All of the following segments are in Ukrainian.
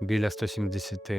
Біля 170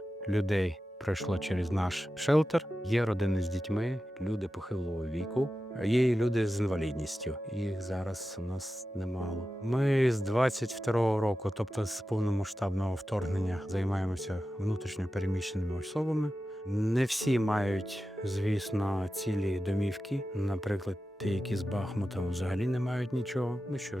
людей пройшло через наш шелтер. Є родини з дітьми, люди похилого віку, є і люди з інвалідністю. Їх зараз у нас немало. Ми з 22-го року, тобто з повномасштабного вторгнення, займаємося внутрішньо переміщеними особами. Не всі мають, звісно, цілі домівки. Наприклад, деякі з Бахмутом взагалі не мають нічого. Ну що,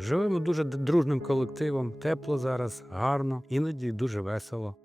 живемо дуже д- дружним колективом, тепло зараз, гарно, іноді дуже весело.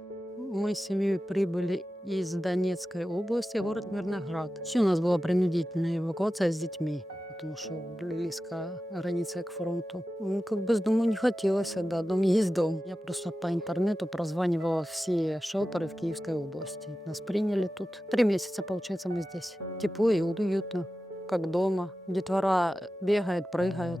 Мы с семьей прибыли из Донецкой области, город Мирноград. Все, у нас была принудительная эвакуация с детьми, потому что близко граница к фронту. Ну, как бы с дому не хотелось, а да, дом есть дом. Я просто по интернету прозванивала все шелтеры в Киевской области. Нас приняли тут. Три месяца, получается, мы здесь. Тепло и уютно, как дома. Детвора бегает, прыгает,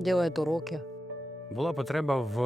делает уроки. Була потреба в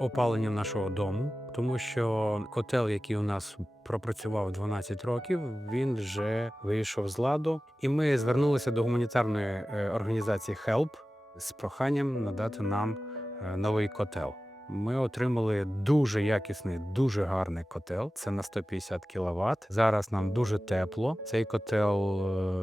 опаленні нашого дому, тому що котел, який у нас пропрацював 12 років, він вже вийшов з ладу. І ми звернулися до гуманітарної е, організації HELP з проханням надати нам е, новий котел. Ми отримали дуже якісний, дуже гарний котел. Це на 150 кВт. Зараз нам дуже тепло. Цей котел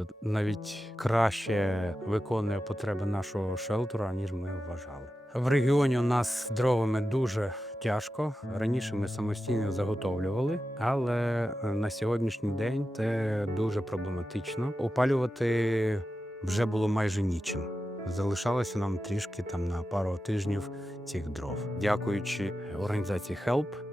е, навіть краще виконує потреби нашого шелтера, ніж ми вважали. В регіоні у нас з дровами дуже тяжко. Раніше ми самостійно заготовлювали, але е, на сьогоднішній день це дуже проблематично. Опалювати вже було майже нічим. Залишалося нам трішки там на пару тижнів цих дров. Дякуючи організації HELP,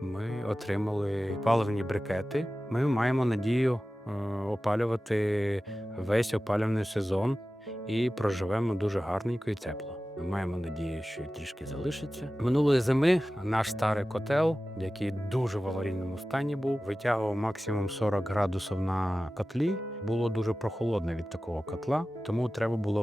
ми отримали паливні брикети. Ми маємо надію е, опалювати весь опалювальний сезон і проживемо дуже гарненько і тепло. Маємо надію, що трішки залишиться. Минулої зими наш старий котел, який дуже в аварійному стані був, витягував максимум 40 градусів на котлі. Було дуже прохолодно від такого котла, тому треба було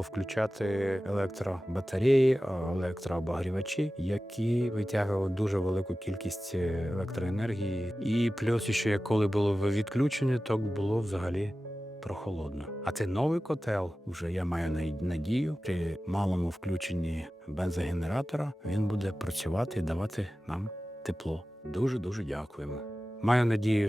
включати електробатареї, е, електрообогрівачі, які витягували дуже велику кількість е, електроенергії. І плюс, ще коли було відключення, то було взагалі прохолодно. А це новий котел. Вже я маю надію. При малому включенні бензогенератора він буде працювати і давати нам тепло. Дуже дуже дякуємо. Маю надію,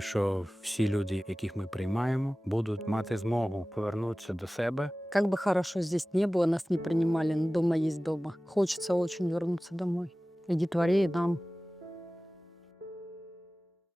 що всі люди, яких ми приймаємо, будуть мати змогу повернутися до себе. Как бы хорошо здесь не было, нас не принимали, но дома есть дома. Хочется очень вернуться домой. И детворе, нам.